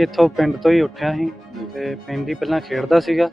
ਜੀ, ਇੱਥੋਂ ਪਿੰਡ ਤੋਂ ਹੀ ਉੱਠਿਆ ਸੀ ਤੇ ਪਿੰਡ ਹੀ ਪਹਿਲਾਂ ਖੇਡਦਾ ਸੀਗਾ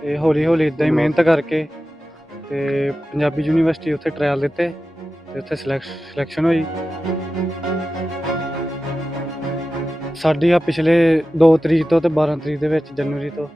ਤੇ ਹੌਲੀ ਹੌਲੀ ਇਦਾਂ ਹੀ ਮਿਹਨਤ ਕਰਕੇ ਤੇ ਪੰਜਾਬੀ ਯੂਨੀਵਰਸਿਟੀ ਉੱਥੇ ਟ੍ਰਾਇਲ ਦਿੱਤੇ ਤੇ ਉੱਥੇ ਸਿਲੈਕਸ਼ਨ ਹੋਈ। ਸਾਡੀ ਆ ਪਿਛਲੇ 2 ਤਰੀਕ ਤੋਂ ਤੇ 12 ਤਰੀਕ ਦੇ ਵਿੱਚ, ਜਨਵਰੀ ਤੋਂ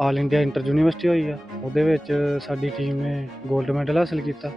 ਆਲ ਇੰਡੀਆ ਇੰਟਰ ਯੂਨੀਵਰਸਿਟੀ ਹੋਈ ਆ। ਉਹਦੇ ਵਿੱਚ ਸਾਡੀ ਟੀਮ ਨੇ 골ਡ ਮੈਡਲ ਹਾਸਲ ਕੀਤਾ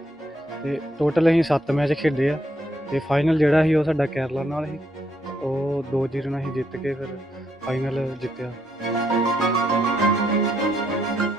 ਤੇ ਟੋਟਲ ਅਸੀਂ 7 ਮੈਚ ਖੇਡੇ ਆ ਤੇ ਫਾਈਨਲ ਜਿਹੜਾ ਸੀ ਉਹ ਸਾਡਾ ਕੇਰਲਾ ਨਾਲ ਸੀ। ਉਹ 2-0 ਨਾਲ ਹੀ ਜਿੱਤ ਕੇ ਫਿਰ ਫਾਈਨਲ ਜਿੱਤਿਆ।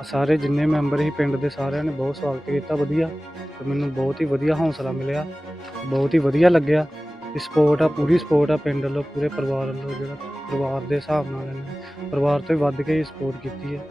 ਸਾਰੇ ਜਿੰਨੇ ਮੈਂਬਰ ਸੀ ਪਿੰਡ ਦੇ ਸਾਰਿਆਂ ਨੇ ਬਹੁਤ ਸਵਾਗਤ ਕੀਤਾ, ਵਧੀਆ। ਤੇ ਮੈਨੂੰ ਬਹੁਤ ਹੀ ਵਧੀਆ ਹੌਸਲਾ ਮਿਲਿਆ, ਬਹੁਤ ਹੀ ਵਧੀਆ ਲੱਗਿਆ। ਕਿ ਸਪੋਰਟ ਆ, ਪੂਰੀ ਸਪੋਰਟ ਆ ਪਿੰਡ ਵੱਲੋਂ, ਪੂਰੇ ਪਰਿਵਾਰ ਵੱਲੋਂ ਜਿਹੜਾ ਪਰਿਵਾਰ ਦੇ ਹਿਸਾਬ ਨਾਲ ਇਹਨੇ ਪਰਿਵਾਰ ਤੋਂ ਹੀ ਵੱਧ ਕੇ ਸਪੋਰਟ ਕੀਤੀ ਹੈ।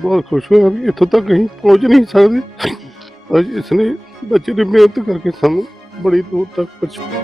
ਬਹੁਤ ਖੁਸ਼ ਹੋਇਆ ਵੀ ਇੱਥੋਂ ਤੱਕ ਅਸੀਂ ਪਹੁੰਚ ਨਹੀਂ ਸਕਦੇ। ਅੱਜ ਇਸਨੇ ਬੱਚੇ ਦੀ ਮਿਹਨਤ ਕਰਕੇ ਸਾਨੂੰ ਬੜੀ ਦੂਰ ਤੱਕ ਪਹੁੰਚਾਇਆ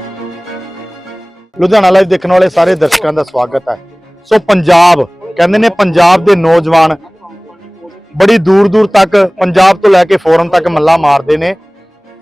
ਲੁਧਿਆਣਾ ਲਾਈਵ ਦੇਖਣ ਵਾਲੇ ਸਾਰੇ ਦਰਸ਼ਕਾਂ ਦਾ ਸਵਾਗਤ ਹੈ। ਸੋ ਪੰਜਾਬ, ਕਹਿੰਦੇ ਨੇ ਪੰਜਾਬ ਦੇ ਨੌਜਵਾਨ ਬੜੀ ਦੂਰ ਦੂਰ ਤੱਕ, ਪੰਜਾਬ ਤੋਂ ਲੈ ਕੇ ਫੋਰਨ ਤੱਕ ਮੱਲਾ ਮਾਰਦੇ ਨੇ।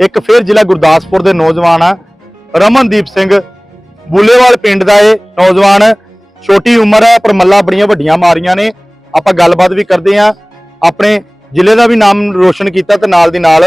ਇੱਕ ਫਿਰ ਜ਼ਿਲ੍ਹਾ ਗੁਰਦਾਸਪੁਰ ਦੇ ਨੌਜਵਾਨ ਆ, ਰਮਨਦੀਪ ਸਿੰਘ। ਬੁੱਲੇਵਾਲ ਪਿੰਡ ਦਾ ਇਹ ਨੌਜਵਾਨ, ਛੋਟੀ ਉਮਰ ਹੈ, ਪਰ ਮੱਲਾ ਬੜੀਆਂ ਵੱਡੀਆਂ ਮਾਰੀਆਂ ਨੇ। ਆਪਾਂ ਗੱਲਬਾਤ ਵੀ ਕਰਦੇ ਆ ਆਪਣੇ ਜ਼ਿਲ੍ਹੇ ਦਾ ਵੀ ਨਾਮ ਰੋਸ਼ਨ ਕੀਤਾ ਤੇ ਨਾਲ ਦੀ ਨਾਲ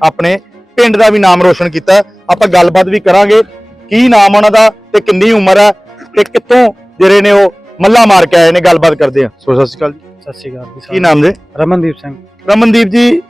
ਆਪਣੇ ਪਿੰਡ ਦਾ ਵੀ ਨਾਮ ਰੋਸ਼ਨ ਕੀਤਾ। ਆਪਾਂ ਗੱਲਬਾਤ ਵੀ ਕਰਾਂਗੇ ਕੀ ਨਾਮ ਉਹਨਾਂ ਦਾ ਤੇ ਕਿੰਨੀ ਉਮਰ ਹੈ ਤੇ ਕਿੱਥੋਂ ਜਿਹੜੇ ਨੇ ਉਹ ਮੱਲਾ ਮਾਰ ਕੇ ਆਏ ਨੇ ਗੱਲਬਾਤ ਕਰਦੇ ਆ। ਸੋ ਸਤਿ ਸ਼੍ਰੀ ਅਕਾਲ ਜੀ। ਸਤਿ ਸ਼੍ਰੀ ਅਕਾਲ ਜੀ ਕੀ ਨਾਮ ਜੀ? ਰਮਨਦੀਪ ਸਿੰਘ। ਰਮਨਦੀਪ ਜੀ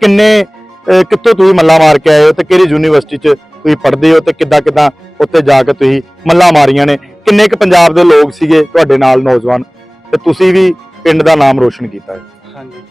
ਕਿੰਨੇ ਕਿੱਥੋਂ ਤੁਸੀਂ ਮੱਲਾ ਮਾਰ ਕੇ ਆਏ ਹੋ ਤੇ ਕਿਹੜੀ ਯੂਨੀਵਰਸਿਟੀ 'ਚ ਤੁਸੀਂ ਪੜ੍ਹਦੇ ਹੋ ਤੇ ਕਿੱਦਾਂ ਕਿੱਦਾਂ ਉੱਥੇ ਜਾ ਕੇ ਤੁਸੀਂ ਮੱਲਾ ਮਾਰੀਆਂ ਨੇ? ਕਿੰਨੇ ਕੁ ਪੰਜਾਬ ਦੇ ਲੋਕ ਸੀਗੇ ਤੁਹਾਡੇ ਨਾਲ ਨੌਜਵਾਨ? ਤੇ ਤੁਸੀਂ ਵੀ ਪਿੰਡ ਦਾ ਨਾਮ ਰੋਸ਼ਨ ਕੀਤਾ ਹੈ। ਹਾਂਜੀ।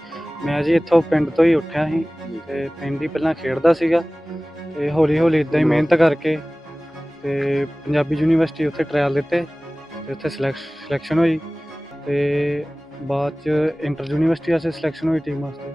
ਮੈਂ ਜੀ ਇੱਥੋਂ ਪਿੰਡ ਤੋਂ ਹੀ ਉੱਠਿਆ ਸੀ ਤੇ ਪਿੰਡ ਹੀ ਪਹਿਲਾਂ ਖੇਡਦਾ ਸੀਗਾ ਤੇ ਹੌਲੀ ਹੌਲੀ ਇਦਾਂ ਹੀ ਮਿਹਨਤ ਕਰਕੇ ਤੇ ਪੰਜਾਬੀ ਯੂਨੀਵਰਸਿਟੀ ਉੱਥੇ ਟ੍ਰਾਇਲ ਦਿੱਤੇ ਤੇ ਉੱਥੇ ਸਿਲੈਕਸ਼ਨ ਹੋਈ ਤੇ ਬਾਅਦ ਚ ਇੰਟਰ ਯੂਨੀਵਰਸਿਟੀ ਵਾਸਤੇ ਸਿਲੈਕਸ਼ਨ ਹੋਈ ਟੀਮ ਵਾਸਤੇ।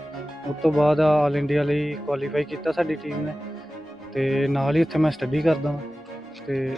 ਉਸ ਤੋਂ ਬਾਅਦ ਆਲ ਇੰਡੀਆ ਲਈ ਕੁਆਲੀਫਾਈ ਕੀਤਾ ਸਾਡੀ ਟੀਮ ਨੇ ਤੇ ਨਾਲ ਹੀ ਉੱਥੇ ਮੈਂ ਸਟੱਡੀ ਕਰਦਾ ਤੇ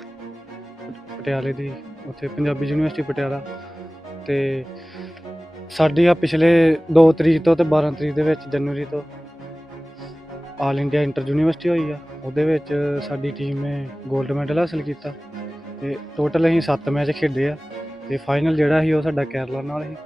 ਪਟਿਆਲੇ ਦੀ ਉੱਥੇ ਪੰਜਾਬੀ ਯੂਨੀਵਰਸਿਟੀ ਪਟਿਆਲਾ ਤੇ ਸਾਡੀ ਆ ਪਿਛਲੇ 2 ਤਰੀਕ ਤੋਂ ਤੇ 12 ਤਰੀਕ ਦੇ ਵਿੱਚ ਜਨਵਰੀ ਤੋਂ ਆਲ ਇੰਡੀਆ ਇੰਟਰ ਯੂਨੀਵਰਸਿਟੀ ਹੋਈ ਆ। ਉਹਦੇ ਵਿੱਚ ਸਾਡੀ ਟੀਮ ਨੇ 골ਡ ਮੈਡਲ ਹਾਸਲ ਕੀਤਾ ਤੇ ਟੋਟਲ ਅਸੀਂ 7 ਮੈਚ ਖੇਡੇ ਆ ਤੇ ਫਾਈਨਲ ਜਿਹੜਾ ਸੀ ਉਹ ਸਾਡਾ ਕੇਰਲਾ ਨਾਲ ਸੀ।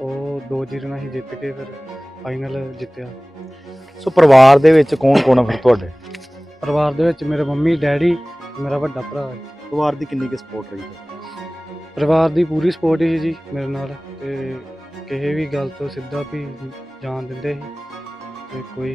ਉਹ 2-0 ਨਾਲ ਹੀ ਜਿੱਤ ਕੇ ਫਿਰ ਫਾਈਨਲ ਜਿੱਤਿਆ। ਸੋ ਪਰਿਵਾਰ ਦੇ ਵਿੱਚ ਕੌਣ ਕੌਣ ਆ ਫਿਰ ਤੁਹਾਡੇ? ਪਰਿਵਾਰ ਦੇ ਵਿੱਚ ਮੇਰੇ ਮੰਮੀ ਡੈਡੀ ਮੇਰਾ ਵੱਡਾ ਭਰਾ। ਹੈ ਪਰਿਵਾਰ ਦੀ ਕਿੰਨੀ ਕੁ ਸਪੋਰਟ ਰਹੀ? ਪਰਿਵਾਰ ਦੀ ਪੂਰੀ ਸਪੋਰਟ ਸੀ ਜੀ ਮੇਰੇ ਨਾਲ ਤੇ ਕਿਸੇ ਵੀ ਗੱਲ ਤੋਂ ਸਿੱਧਾ ਵੀ ਜਾਣ ਦਿੰਦੇ ਸੀ ਤੇ ਕੋਈ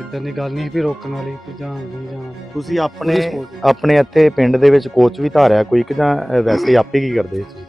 ਇਦਾਂ ਦੀ ਗੱਲ ਨਹੀਂ ਸੀ ਵੀ ਰੋਕਣ ਵਾਲੀ ਵੀ ਜਾਣ ਨਹੀਂ ਜਾਣਾ ਤੁਸੀਂ ਪੂਰੀ support ਸੀ। ਆਪਣੇ ਇੱਥੇ ਪਿੰਡ ਦੇ ਵਿੱਚ ਕੋਚ ਵੀ ਧਾਰਿਆ ਕੋਈ ਕਿ ਜਾਂ ਵੈਸੇ ਹੀ ਆਪੇ ਕੀ ਕਰਦੇ ਸੀ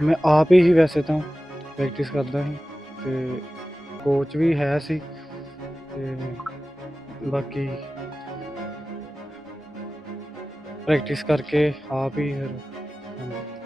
ਮੈਂ ਆਪ ਹੀ ਵੈਸੇ ਤਾਂ ਪ੍ਰੈਕਟਿਸ ਕਰਦਾ ਸੀ ਤੇ ਕੋਚ ਵੀ ਹੈ ਸੀ ਤੇ ਬਾਕੀ ਪ੍ਰੈਕਟਿਸ ਕਰਕੇ ਆਪ ਹੀ ਫਿਰ ਹਾਂਜੀ।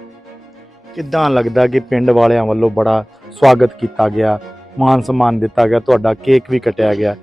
ਕਿੱਦਾਂ ਲੱਗਦਾ ਕਿ ਪਿੰਡ ਵਾਲਿਆਂ ਵੱਲੋਂ ਬੜਾ ਸਵਾਗਤ ਕੀਤਾ ਗਿਆ, ਮਾਨ ਸਨਮਾਨ ਦਿੱਤਾ ਗਿਆ, ਤੁਹਾਡਾ ਕੇਕ ਵੀ ਕਟਿਆ ਗਿਆ?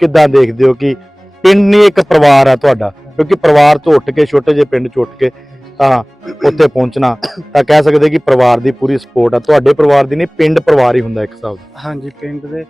ਕਿੱਦਾਂ ਦੇਖਦੇ ਹੋ ਕਿ ਪਿੰਡ ਨਹੀਂ ਇੱਕ ਪਰਿਵਾਰ ਆ ਤੁਹਾਡਾ? ਕਿਉਂਕਿ ਪਰਿਵਾਰ ਤੋਂ ਉੱਠ ਕੇ, ਛੋਟੇ ਜਿਹੇ ਪਿੰਡ ਚ ਉੱਠ ਕੇ ਤਾਂ ਉੱਥੇ ਪਹੁੰਚਣਾ ਤਾਂ ਕਹਿ ਸਕਦੇ ਕਿ ਪਰਿਵਾਰ ਦੀ ਪੂਰੀ ਸਪੋਰਟ ਆ। ਤੁਹਾਡੇ ਪਰਿਵਾਰ ਦੀ ਨਹੀਂ, ਪਿੰਡ ਪਰਿਵਾਰ ਹੀ ਹੁੰਦਾ ਇੱਕ ਹਿਸਾਬ ਦਾ ਹਾਂਜੀ, ਪਿੰਡ ਦੇ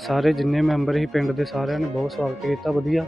ਸਾਰੇ ਜਿੰਨੇ ਮੈਂਬਰ ਸੀ ਪਿੰਡ ਦੇ ਸਾਰਿਆਂ ਨੇ ਬਹੁਤ ਸਵਾਗਤ ਕੀਤਾ, ਵਧੀਆ।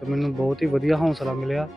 ਤੇ ਮੈਨੂੰ ਬਹੁਤ ਹੀ ਵਧੀਆ ਹੌਸਲਾ ਮਿਲਿਆ,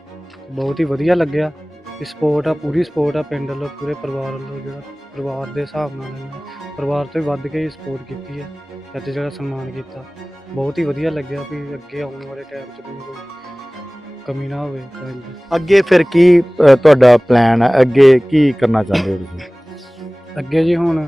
ਬਹੁਤ ਹੀ ਵਧੀਆ ਲੱਗਿਆ। ਕਿ ਸਪੋਰਟ ਆ ਪੂਰੀ ਸਪੋਰਟ ਆ ਪਿੰਡ ਵੱਲੋਂ ਪੂਰੇ ਪਰਿਵਾਰ ਵੱਲੋਂ ਜਿਹੜਾ ਪਰਿਵਾਰ ਦੇ ਹਿਸਾਬ ਨਾਲ ਇਹਨੇ ਪਰਿਵਾਰ ਤੋਂ ਹੀ ਵੱਧ ਕੇ ਸਪੋਰਟ ਕੀਤੀ ਹੈ ਤੇ ਅੱਜ ਜਿਹੜਾ ਸਨਮਾਨ ਕੀਤਾ। ਬਹੁਤ ਹੀ ਵਧੀਆ ਲੱਗਿਆ ਵੀ ਅੱਗੇ ਆਉਣ ਵਾਲੇ ਟਾਈਮ 'ਚ ਮੈਨੂੰ ਕੋਈ ਕਮੀ ਨਾ ਹੋਵੇ ਹਾਂਜੀ ਅੱਗੇ ਫਿਰ ਕੀ ਤੁਹਾਡਾ ਪਲਾਨ ਹੈ ਅੱਗੇ ਕੀ ਕਰਨਾ ਚਾਹੁੰਦੇ ਹੋ ਤੁਸੀਂ? ਅੱਗੇ ਜੀ ਹੁਣ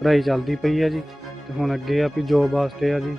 ਪੜ੍ਹਾਈ ਚੱਲਦੀ ਪਈ ਹੈ ਜੀ ਤੇ ਹੁਣ ਅੱਗੇ ਆ ਵੀ ਜੋਬ ਵਾਸਤੇ ਆ ਜੀ।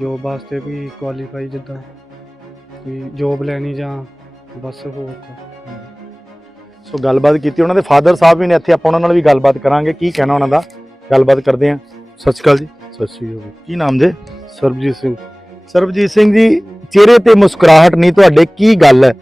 ਜੋਬ ਵਾਸਤੇ ਵੀ ਕੁਆਲੀਫਾਈ ਜਿੱਦਾਂ ਵੀ ਜੋਬ ਲੈਣੀ ਜਾਂ ਬਸ ਹੋਰ ਤਾਂ। ਸੋ ਗੱਲਬਾਤ ਕੀਤੀ ਉਹਨਾਂ ਦੇ। ਫਾਦਰ ਸਾਹਿਬ ਵੀ ਨੇ ਇੱਥੇ ਆਪਾਂ ਉਹਨਾਂ ਨਾਲ ਵੀ ਗੱਲਬਾਤ ਕਰਾਂਗੇ। ਕੀ ਕਹਿਣਾ ਉਹਨਾਂ ਦਾ? ਗੱਲਬਾਤ ਕਰਦੇ ਹਾਂ। ਸਤਿ ਸ਼੍ਰੀ ਅਕਾਲ ਜੀ। ਸਤਿ ਸ਼੍ਰੀ ਅਕਾਲ। ਕੀ ਨਾਮ ਜੇ? ਸਰਬਜੀਤ ਸਿੰਘ। ਸਰਬਜੀਤ ਸਿੰਘ ਜੀ ਚਿਹਰੇ ਤੇ ਮੁਸਕਰਾਹਟ ਨਹੀਂ ਤੁਹਾਡੇ? ਕੀ ਗੱਲ ਹੈ?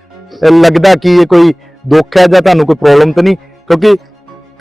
ਲੱਗਦਾ ਕਿ ਇਹ ਕੋਈ ਦੁੱਖ ਹੈ ਜਾਂ ਤੁਹਾਨੂੰ ਕੋਈ ਪ੍ਰੋਬਲਮ ਤਾਂ ਨਹੀਂ? ਕਿਉਂਕਿ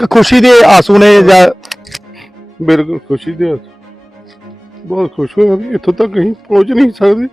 ਖੁਸ਼ੀ ਦੇ ਆਂਸੂ ਨੇ ਜਾਂ ਮੇਰੇ ਕੋਲ ਖੁਸ਼ੀ ਦੇ ਹੱਥ ਬਹੁਤ ਖੁਸ਼ ਹੋਇਆ ਵੀ ਇੱਥੋਂ ਤੱਕ ਅਸੀਂ ਪਹੁੰਚ ਨਹੀਂ ਸਕਦੇ।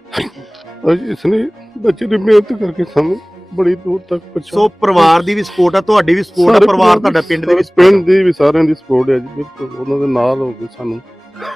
ਅੱਜ ਇਸਨੇ ਬੱਚੇ ਦੀ ਮਿਹਨਤ ਕਰਕੇ ਸਾਨੂੰ ਬੜੀ ਦੂਰ ਤੱਕ ਪਹੁੰਚਾਇਆ ਸੋ ਪਰਿਵਾਰ ਦੀ ਵੀ ਸਪੋਰਟ ਆ ਤੁਹਾਡੀ ਵੀ ਸਪੋਰਟ ਆ ਪਰਿਵਾਰ ਤੁਹਾਡਾ ਪਿੰਡ ਦੇ ਵੀ ਪਿੰਡ ਦੀ ਵੀ ਸਾਰਿਆਂ ਦੀ ਸਪੋਰਟ ਹੈ ਜੀ ਬਿਲਕੁਲ। ਉਹਨਾਂ ਦੇ ਨਾਲ ਹੋ ਕੇ ਸਾਨੂੰ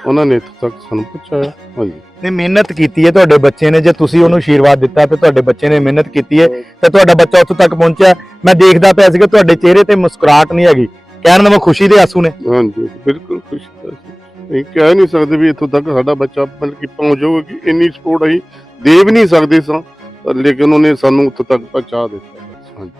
ਉਹਨਾਂ ਨੇ ਇੱਥੋਂ ਤੱਕ ਸਾਨੂੰ ਪਹੁੰਚਾਇਆ। ਹਾਂਜੀ। ਨੇ ਮਿਹਨਤ ਕੀਤੀ ਹੈ ਤੁਹਾਡੇ ਬੱਚੇ ਨੇ ਜੇ ਤੁਸੀਂ ਉਹਨੂੰ ਆਸ਼ੀਰਵਾਦ ਦਿੱਤਾ ਤੇ ਤੁਹਾਡੇ ਬੱਚੇ ਨੇ ਮਿਹਨਤ ਕੀਤੀ ਹੈ ਤੇ ਤੁਹਾਡਾ ਬੱਚਾ ਉੱਥੋਂ ਤੱਕ ਪਹੁੰਚਿਆ। ਮੈਂ ਦੇਖਦਾ ਪਿਆ ਸੀ ਕਿ ਤੁਹਾਡੇ ਚਿਹਰੇ ਤੇ ਮੁਸਕਰਾਹਟ ਨਹੀਂ ਹੈਗੀ। ਕਹਿਣ ਦਾ ਮੈਂ ਖੁਸ਼ੀ ਦੇ ਆਂਸੂ ਨੇ। ਹਾਂਜੀ ਬਿਲਕੁਲ ਖੁਸ਼ੀ ਦਾ ਸੀ ਅਸੀਂ ਕਹਿ ਨਹੀਂ ਸਕਦੇ ਵੀ ਇੱਥੋਂ ਤੱਕ ਸਾਡਾ ਬੱਚਾ ਮਤਲਬ ਕਿ ਪਹੁੰਚ ਜਾਊਗਾ ਕਿ ਇੰਨੀ ਸਪੋਰਟ ਅਸੀਂ ਦੇ ਵੀ ਨਹੀਂ ਸਕਦੇ ਸਾਂ ਲੇਕਿਨ ਉਹਨੇ ਸਾਨੂੰ ਉੱਥੋਂ ਤੱਕ ਪਹੁੰਚਾ ਦਿੱਤਾ। ਹਾਂਜੀ।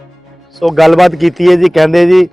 ਸੋ ਗੱਲਬਾਤ ਕੀਤੀ ਹੈ ਜੀ, ਕਹਿੰਦੇ ਜੀ,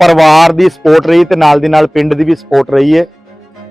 ਪਰਿਵਾਰ ਦੀ ਸਪੋਰਟ ਰਹੀ ਤੇ ਨਾਲ ਦੀ ਨਾਲ ਪਿੰਡ ਦੀ ਵੀ ਸਪੋਰਟ ਰਹੀ ਹੈ।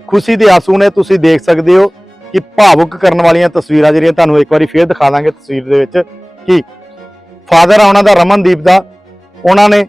ਖੁਸ਼ੀ ਦੇ ਆਸੂ ਨੇ ਤੁਸੀਂ ਦੇਖ ਸਕਦੇ ਹੋ ਕਿ ਭਾਵੁਕ ਕਰਨ ਵਾਲੀਆਂ ਤਸਵੀਰਾਂ ਜਿਹੜੀਆਂ ਤੁਹਾਨੂੰ ਇੱਕ ਵਾਰੀ ਫੇਰ ਦਿਖਾ ਦਾਂਗੇ ਤਸਵੀਰ ਦੇ ਵਿੱਚ ਕਿ ਫਾਦਰ ਆ ਉਹਨਾਂ ਦਾ ਰਮਨਦੀਪ ਦਾ, ਉਹਨਾਂ ਨੇ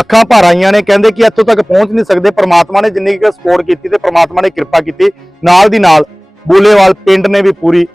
ਅੱਖਾਂ ਭਰ ਆਈਆਂ ਨੇ, ਕਹਿੰਦੇ ਕਿ ਇੱਥੋਂ ਤੱਕ ਪਹੁੰਚ ਨਹੀਂ ਸਕਦੇ, ਪ੍ਰਮਾਤਮਾ ਨੇ ਜਿੰਨੀ ਕੁ ਸਪੋਰਟ ਕੀਤੀ ਤੇ ਪ੍ਰਮਾਤਮਾ ਨੇ ਕਿਰਪਾ ਕੀਤੀ। ਨਾਲ ਦੀ ਨਾਲ ਬੋਲੇਵਾਲ ਪਿੰਡ ਨੇ ਵੀ ਪੂਰੀ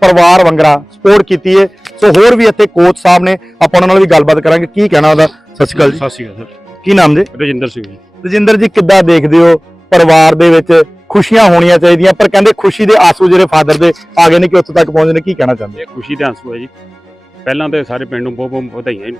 ਪਰਿਵਾਰ ਵੰਗਰਾ ਸਪੋਰਟ ਕੀਤੀ ਹੈ ਸੋ ਹੋਰ ਵੀ ਇੱਥੇ ਕੋਚ ਸਾਹਿਬ ਨੇ ਆਪਾਂ ਉਹਨਾਂ ਨਾਲ ਵੀ ਗੱਲਬਾਤ ਕਰਾਂਗੇ। ਕੀ ਕਹਿਣਾ ਉਹਦਾ? ਸਤਿ ਸ਼੍ਰੀ ਅਕਾਲ ਜੀ। ਸਤਿ ਸ਼੍ਰੀ ਅਕਾਲ ਸਰ। ਕੀ ਨਾਮ ਜੀ? ਰਜਿੰਦਰ ਸਿੰਘ ਜੀ। ਰਜਿੰਦਰ ਜੀ ਕਿੱਦਾਂ ਦੇਖਦੇ ਹੋ ਪਰਿਵਾਰ ਦੇ ਵਿੱਚ ਖੁਸ਼ੀਆਂ ਹੋਣੀਆਂ ਚਾਹੀਦੀਆਂ? ਪਰ ਕਹਿੰਦੇ ਖੁਸ਼ੀ ਦੇ ਆਂਸੂ ਜਿਹੜੇ ਫਾਦਰ ਦੇ ਆ ਗਏ ਨੇ ਕਿ ਉੱਥੋਂ ਤੱਕ ਪਹੁੰਚੇ ਨੇ। ਕੀ ਕਹਿਣਾ ਚਾਹੁੰਦੇ ਇਹ ਖੁਸ਼ੀ ਦੇ ਆਂਸੂ ਹੈ ਜੀ। ਪਹਿਲਾਂ ਤਾਂ ਸਾਰੇ ਪਿੰਡ ਨੂੰ ਬਹੁਤ ਬਹੁਤ ਵਧਾਈਆਂ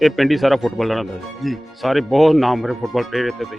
ਇਹ ਪਿੰਡ ਹੀ ਸਾਰਾ ਫੁੱਟਬਾਲ ਦਾ ਹੁੰਦਾ ਜੀ। ਸਾਰੇ ਬਹੁਤ ਨਾਮਵਰ ਫੁੱਟਬਾਲ ਪਲੇਅਰ ਇੱਥੇ ਤੇ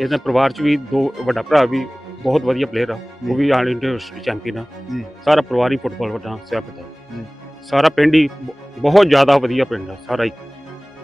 ਇਹਦੇ ਪਰਿਵਾਰ ਚ ਵੀ ਦੋ ਵੱਡਾ ਭਰਾ ਵੀ ਬਹੁਤ ਵਧੀਆ ਪਲੇਅਰ ਆ ਜੀ। ਉਹ ਵੀ ਆਲ ਇੰਡੀਆ ਚੈਂਪੀਅਨ ਆ ਜੀ। ਸਾਰਾ ਪਰਿਵਾਰ ਹੀ ਫੁੱਟਬਾਲ ਵੱਡਾ ਸਿਆਪਤ ਜੀ। ਆ ਸਾਰਾ ਪਿੰਡ ਹੀ ਬ- ਬਹੁਤ ਜ਼ਿਆਦਾ ਵਧੀਆ ਪਿੰਡ ਆ ਸਾਰਾ ਹੀ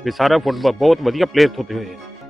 ਵੀ ਸਾਰਾ ਫੁੱਟਬਾਲ ਬਹੁਤ ਵਧੀਆ ਪਲੇਅਰ ਹੁੰਦੇ ਹੋਏ ਆ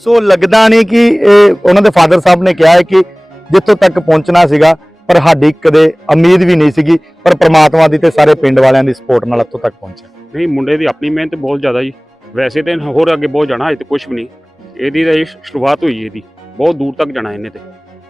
ਸੋ ਲੱਗਦਾ ਨਹੀਂ ਕਿ ਇਹ ਉਹਨਾਂ ਦੇ ਫਾਦਰ ਸਾਹਿਬ ਨੇ ਕਿਹਾ ਹੈ ਕਿ ਜਿੱਥੋਂ ਤੱਕ ਪਹੁੰਚਣਾ ਸੀਗਾ ਪਰ ਸਾਡੀ ਕਦੇ ਉਮੀਦ ਵੀ ਨਹੀਂ ਸੀਗੀ ਪਰ ਪ੍ਰਮਾਤਮਾ ਦੀ ਤੇ ਸਾਰੇ ਪਿੰਡ ਵਾਲਿਆਂ ਦੀ ਸਪੋਰਟ ਨਾਲ ਇੱਥੋਂ ਤੱਕ ਪਹੁੰਚਿਆ। ਨਹੀਂ ਮੁੰਡੇ ਦੀ ਆਪਣੀ ਮਿਹਨਤ ਬਹੁਤ ਜ਼ਿਆਦਾ ਜੀ। ਵੈਸੇ ਤੇ ਹੋਰ ਅੱਗੇ ਬਹੁਤ ਜਾਣਾ ਹੈ ਤੇ ਕੁਝ ਵੀ ਨਹੀਂ। ਇਹਦੀ ਤਾਂ ਇਹ ਸ਼ੁਰੂਆਤ ਹੋਈ ਇਹਦੀ। ਬਹੁਤ ਦੂਰ ਤੱਕ ਜਾਣਾ ਇਹਨੇ ਤੇ।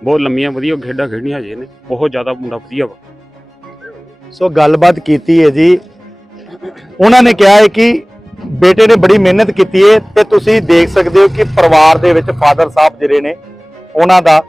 ਬਹੁਤ ਲੰਮੀਆਂ ਵਧੀਆ ਖੇਡਾਂ ਖੇਡਣੀਆਂ ਹਜੇ ਇਹਨੇ। ਬਹੁਤ ਜ਼ਿਆਦਾ ਮੁੰਡਾ ਵਧੀਆ ਵਾ। ਸੋ ਗੱਲਬਾਤ ਕੀਤੀ ਹੈ ਜੀ। ਉਹਨਾਂ ਨੇ ਕਿਹਾ ਹੈ ਕਿ ਬੇਟੇ ਨੇ ਬੜੀ ਮਿਹਨਤ ਕੀਤੀ ਹੈ ਤੇ ਤੁਸੀਂ ਦੇਖ ਸਕਦੇ ਹੋ ਕਿ ਪਰਿਵਾਰ ਦੇ ਵਿੱਚ ਫਾਦਰ ਸਾਹਿਬ ਜਿਹੜੇ ਨੇ ਉਹਨਾਂ ਦਾ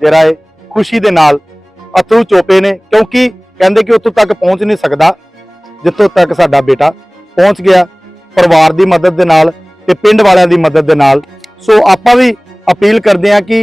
ਜਿਹੜਾ ਹੈ ਖੁਸ਼ੀ ਦੇ ਨਾਲ ਅਥਰੂ ਚੋਪੇ ਨੇ ਕਿਉਂਕਿ ਕਹਿੰਦੇ ਕਿ ਉੱਥੋਂ ਤੱਕ ਪਹੁੰਚ ਨਹੀਂ ਸਕਦਾ ਜਿੱਥੋਂ ਤੱਕ ਸਾਡਾ ਬੇਟਾ ਪਹੁੰਚ ਗਿਆ ਪਰਿਵਾਰ ਦੀ ਮਦਦ ਦੇ ਨਾਲ ਤੇ ਪਿੰਡ ਵਾਲਿਆਂ ਦੀ ਮਦਦ ਦੇ ਨਾਲ। ਸੋ ਆਪਾਂ ਵੀ ਅਪੀਲ ਕਰਦੇ ਹਾਂ ਕਿ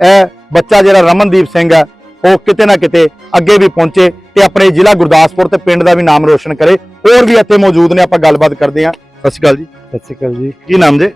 ਇਹ ਬੱਚਾ ਜਿਹੜਾ ਰਮਨਦੀਪ ਸਿੰਘ ਹੈ ਉਹ ਕਿਤੇ ਨਾ ਕਿਤੇ ਅੱਗੇ ਵੀ ਪਹੁੰਚੇ ਤੇ ਆਪਣੇ ਜ਼ਿਲ੍ਹਾ ਗੁਰਦਾਸਪੁਰ ਤੇ ਪਿੰਡ ਦਾ ਵੀ ਨਾਮ ਰੋਸ਼ਨ ਕਰੇ। ਹੋਰ ਵੀ ਇੱਥੇ ਮੌਜੂਦ ਨੇ ਆਪਾਂ ਗੱਲਬਾਤ ਕਰਦੇ ਹਾਂ। ਸਤਿ ਸ਼੍ਰੀ ਅਕਾਲ ਜੀ। ਸਤਿ ਸ਼੍ਰੀ ਅਕਾਲ ਜੀ। ਕੀ ਨਾਮ ਜੀ?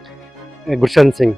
ਗੁਰਸ਼ਨ ਸਿੰਘ।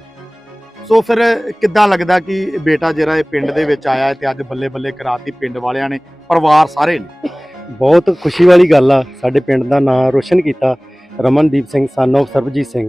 ਸੋ ਫਿਰ ਕਿੱਦਾਂ ਲੱਗਦਾ ਕਿ ਬੇਟਾ ਜਿਹੜਾ ਇਹ ਪਿੰਡ ਦੇ ਵਿੱਚ ਆਇਆ ਤੇ ਅੱਜ ਬੱਲੇ ਬੱਲੇ ਕਰਾਤੀ ਪਿੰਡ ਵਾਲਿਆਂ ਨੇ? ਪਰਿਵਾਰ ਸਾਰੇ ਨੇ? ਬਹੁਤ ਖੁਸ਼ੀ ਵਾਲੀ ਗੱਲ ਆ ਸਾਡੇ ਪਿੰਡ ਦਾ ਨਾਮ ਰੋਸ਼ਨ ਕੀਤਾ ਰਮਨਦੀਪ ਸਿੰਘ son of ਸਰਬਜੀਤ ਸਿੰਘ।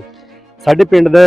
ਸਾਡੇ ਪਿੰਡ ਦਾ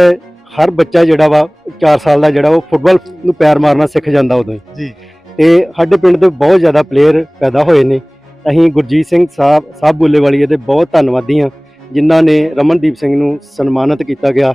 ਹਰ ਬੱਚਾ ਜਿਹੜਾ ਵਾ 4 ਸਾਲ ਦਾ ਜਿਹੜਾ ਉਹ ਫੁੱਟਬਾਲ ਨੂੰ ਪੈਰ ਮਾਰਨਾ ਸਿੱਖ ਜਾਂਦਾ ਉਦੋਂ ਹੀ। ਜੀ। ਤੇ ਸਾਡੇ ਪਿੰਡ ਦੇ ਬਹੁਤ ਜ਼ਿਆਦਾ ਪਲੇਅਰ ਪੈਦਾ ਹੋਏ ਨੇ। ਅਸੀਂ ਗੁਰਜੀਤ ਸਿੰਘ ਸਾਹਿਬ ਸਾਹਿਬ ਬੁੱਲੇਵਾਲੀਏ ਦੇ ਬਹੁਤ ਧੰਨਵਾਦੀ ਹਾਂ ਜਿਨ੍ਹਾਂ ਨੇ ਰਮਨਦੀਪ ਸਿੰਘ ਨੂੰ ਸਨਮਾਨਿਤ ਕੀਤਾ ਗਿਆ।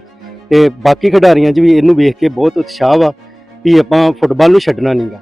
ਤੇ ਬਾਕੀ ਖਿਡਾਰੀਆਂ 'ਚ ਵੀ ਇਹਨੂੰ ਵੇਖ ਕੇ ਬਹੁਤ ਉਤਸ਼ਾਹ ਵਾ ਵੀ ਆਪਾਂ ਫੁੱਟਬਾਲ ਨੂੰ ਛੱਡਣਾ ਨਹੀਂਗਾ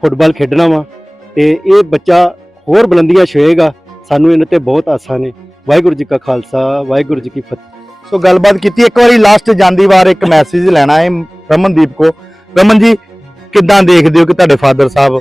ਫੁੱਟਬਾਲ ਖੇਡਣਾ ਵਾ ਤੇ ਇਹ ਬੱਚਾ ਹੋਰ ਬੁਲੰਦੀਆਂ ਛੋਏਗਾ, ਸਾਨੂੰ ਇਹਨਾਂ ਤੇ ਬਹੁਤ ਆਸਾਂ ਨੇ। ਵਾਹਿਗੁਰੂ ਜੀ ਕਾ ਖਾਲਸਾ, ਵਾਹਿਗੁਰੂ ਜੀ ਕੀ ਫਤਿਹ। ਸੋ ਗੱਲਬਾਤ ਕੀਤੀ, ਇੱਕ ਵਾਰੀ ਲਾਸਟ ਜਾਂਦੀ ਵਾਰ ਇੱਕ ਮੈਸੇਜ ਲੈਣਾ ਹੈ ਰਮਨਦੀਪ ਕੋ। ਰਮਨ ਜੀ, ਕਿੱਦਾਂ ਦੇਖਦੇ ਹੋ ਕਿ ਤੁਹਾਡੇ ਫਾਦਰ ਸਾਹਿਬ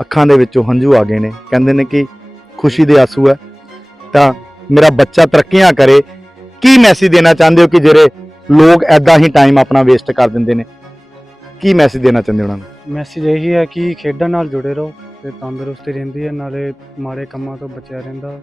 ਅੱਖਾਂ ਦੇ ਵਿੱਚੋਂ ਹੰਝੂ ਆ ਗਏ ਨੇ? ਕਹਿੰਦੇ ਨੇ ਕਿ ਖੁਸ਼ੀ ਦੇ ਆਸੂ ਹੈ। ਤਾਂ ਮੇਰਾ ਬੱਚਾ ਤਰੱਕੀਆਂ ਕਰੇ। ਕੀ ਮੈਸੇਜ ਦੇਣਾ ਚਾਹੁੰਦੇ ਹੋ ਕਿ ਜਿਹੜੇ ਲੋਕ ਐਦਾਂ ਹੀ ਟਾਈਮ ਆਪਣਾ ਵੇਸਟ ਕਰ ਦਿੰਦੇ ਨੇ। ਕੀ ਮੈਸੇਜ ਦੇਣਾ ਚਾਹੁੰਦੇ ਉਹਨਾਂ ਨੂੰ? ਮੈਸੇਜ ਇਹੀ ਹੈ ਕਿ ਖੇਡਾਂ ਨਾਲ ਜੁੜੇ ਰਹੋ ਤੇ ਤੰਦਰੁਸਤੀ ਰਹਿੰਦੀ ਹੈ ਨਾਲੇ ਮਾੜੇ ਕੰਮਾਂ ਤੋਂ ਬਚਿਆ ਰਹਿੰਦਾ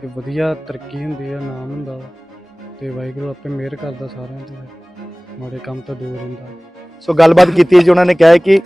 ਤੇ ਵਧੀਆ ਤਰੱਕੀ ਹੁੰਦੀ ਹੈ ਨਾਮ ਹੁੰਦਾ ਤੇ ਵਾਹਿਗੁਰੂ ਆਪੇ ਮਿਹਰ ਕਰਦਾ ਸਾਰਿਆਂ ਤੇ ਮਾੜੇ ਕੰਮ ਤੋਂ ਦੂਰ ਰਹਿੰਦਾ। ਸੋ ਗੱਲਬਾਤ ਕੀਤੀ ਜੀ ਉਹਨਾਂ ਨੇ ਕਿਹਾ ਹੈ ਕਿ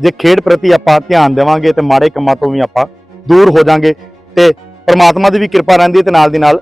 ਜੇ ਖੇਡ ਪ੍ਰਤੀ ਆਪਾਂ ਧਿਆਨ ਦੇਵਾਂਗੇ ਤੇ ਮਾੜੇ ਕੰਮਾਂ ਤੋਂ ਵੀ ਆਪਾਂ ਦੂਰ ਹੋ ਜਾਾਂਗੇ ਤੇ ਪ੍ਰਮਾਤਮਾ ਦੀ ਵੀ ਕਿਰਪਾ ਰਹਿੰਦੀ ਹੈ ਤੇ ਨਾਲ ਦੀ ਨਾਲ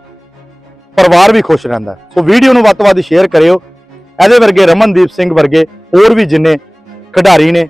ਪਰਿਵਾਰ ਵੀ ਖੁਸ਼ ਰਹਿੰਦਾ ਸੋ ਵੀਡੀਓ ਨੂੰ ਵੱਧ ਤੋਂ ਵੱਧ ਸ਼ੇਅਰ ਕਰਿਓ। ਇਹਦੇ ਵਰਗੇ ਰਮਨਦੀਪ ਸਿੰਘ ਵਰਗੇ ਹੋਰ ਵੀ ਜਿੰਨੇ ਖਿਡਾਰੀ ਨੇ,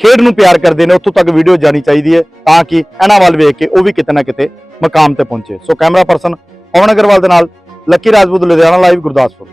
ਖੇਡ ਨੂੰ ਪਿਆਰ ਕਰਦੇ ਨੇ, ਉੱਥੋਂ ਤੱਕ ਵੀਡੀਓ ਜਾਣੀ ਚਾਹੀਦੀ ਹੈ ਤਾਂ ਕਿ ਇਹਨਾਂ ਵੱਲ ਵੇਖ ਕੇ ਉਹ ਵੀ ਕਿਤੇ ਨਾ ਕਿਤੇ ਮਕਾਮ ਤੇ ਪਹੁੰਚੇ। So camera person Pawan Agarwal ਦੇ ਨਾਲ ਲੱਕੀ ਰਾਜਪੂਤ, ਲੁਧਿਆਣਾ ਲਾਈਵ ਗੁਰਦਾਸਪੁਰ।